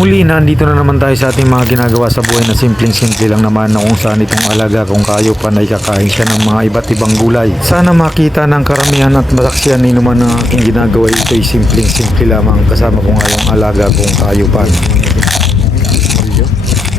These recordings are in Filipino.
Muli, nandito na naman tayo sa ating mga ginagawa sa buhay na simpleng-simple lang naman na kung saan itong alaga kung kayo pa na ikakain siya ng mga iba't ibang gulay. Sana makita ng karamihan at masaksiyan ni naman na aking ginagawa ito ay simpleng-simple lamang kasama ko nga yung alaga kung kayo pa.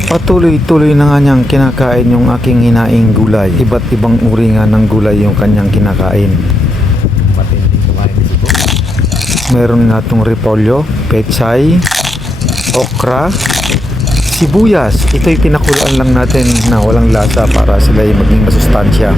Patuloy-tuloy na nga niyang kinakain yung aking hinaing gulay. Iba't ibang uri nga ng gulay yung kanyang kinakain. Meron nga itong repolyo, pechay, okra, sibuyas. Ito'y pinakulaan lang natin na walang lasa para sila ay maging masustansya.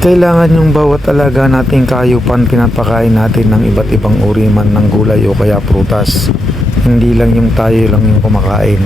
Kailangan yung bawat alaga nating kayupan pinapakain natin ng iba't ibang uri man ng gulay o kaya prutas. Hindi lang yung tayo lang yung kumakain.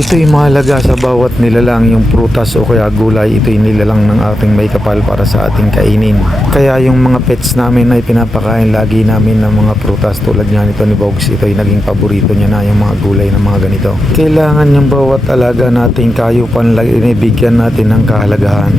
Ito'y mahalaga sa bawat nilalang yung prutas o kaya gulay. Ito'y nilalang ng ating may kapal para sa ating kainin. Kaya yung mga pets namin ay pinapakain lagi namin ng mga prutas tulad nga nito ni Bogs. Ito'y naging paborito niya na yung mga gulay na mga ganito. Kailangan yung bawat alaga nating kayupan lagi bigyan natin ng kahalagahan.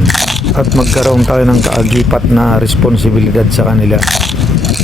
At magkaroon tayo ng kaagipat na responsibilidad sa kanila.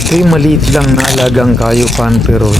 Ito'y maliit lang na alagang kayupan pero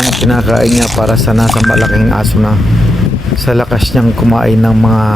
yung kinakain niya para sa nasa malaking aso na sa lakas niyang kumain ng mga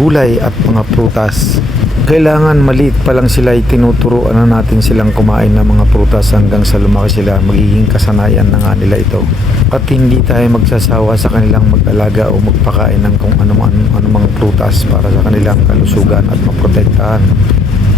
gulay at mga prutas. Kailangan maliit pa lang sila ay tinuturuan na natin silang kumain ng mga prutas hanggang sa lumaki sila. Magiging kasanayan na nga nila ito. At hindi tayo magsasawa sa kanilang mag-alaga o magpakain ng kung anumang, anumang prutas para sa kanilang kalusugan at maprotektahan.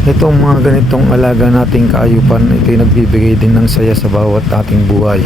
Itong mga ganitong alaga nating kaayupan, ito'y nagbibigay din ng saya sa bawat ating buhay.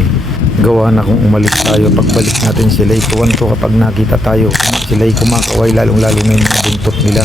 Gawa na kung umalis tayo, pagbalik natin sila'y tuwan-to kapag nakita tayo. Sila'y kumakaway lalong-lalo na yung buntot nila.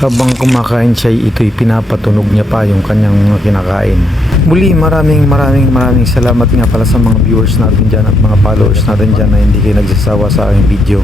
Habang kumakain siya, ito'y pinapatunog niya pa yung kanyang mga kinakain. Muli, maraming maraming maraming salamat nga pala sa mga viewers natin dyan at mga followers natin dyan na hindi kayo nagsasawa sa aking video.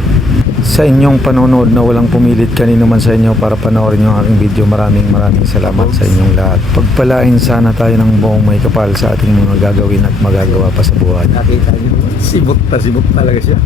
Sa inyong panonood na walang pumilit kanino man sa inyo para panoorin yung aking video, maraming maraming salamat sa inyong lahat. Pagpalain sana tayo ng buong may kapal sa ating mga gagawin at magagawa pa sa buhay. Nakita niyo naman. Sibot na sibot talaga siya.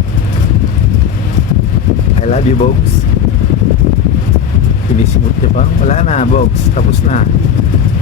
I love you, Bogs. Pinisimot niya pa. Wala na, Bogs. Tapos na.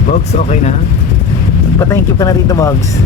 Bogs, okay na? Pa-thank you ka na rito, Bogs.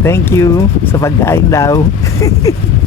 Thank you sa pagkain daw.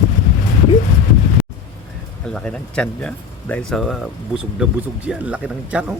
Ang laki ng tiyan niya. Dahil sa uh, busog na busog siya. Ang laki ng tiyan, oh.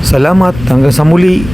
Salamat hanggang sa muli.